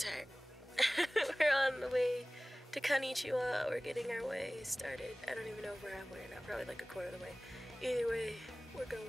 We're on the way to Con Nichiwa. We're getting our way started. I don't even know if we're halfway or not. Probably like a quarter of the way. Either way, we're going.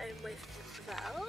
And I'm with Val.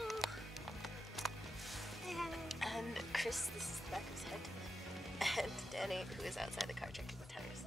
And Chris, this is the back of his head. And Danny, who is outside the car checking the tires.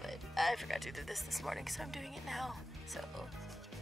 But I forgot to do this this morning, so I'm doing it now. So,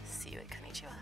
see you at Con Nichiwa.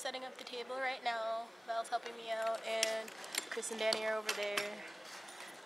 Setting up the table right now. Val's helping me out, and Chris and Danny are over there.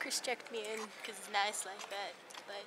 Chris checked me in because it's nice like that. But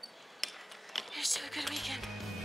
here's to a good weekend.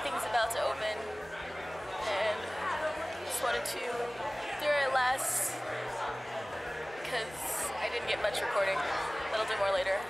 Everything's about to open, and just wanted to do our last because I didn't get much recording. That'll do more later.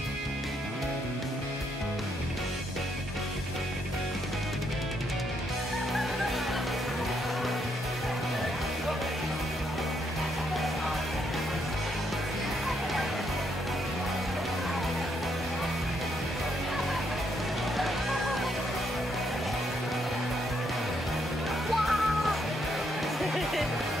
Thank you.